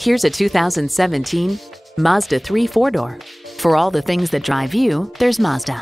Here's a 2017 Mazda 3 four-door. For all the things that drive you, there's Mazda.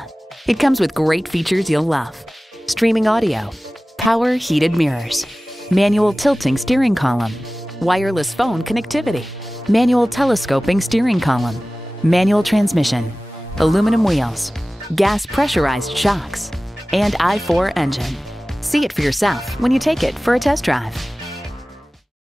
It comes with great features you'll love. Streaming audio, power heated mirrors, manual tilting steering column, wireless phone connectivity, manual telescoping steering column, manual transmission, aluminum wheels, gas pressurized shocks, and i4 engine. See it for yourself when you take it for a test drive.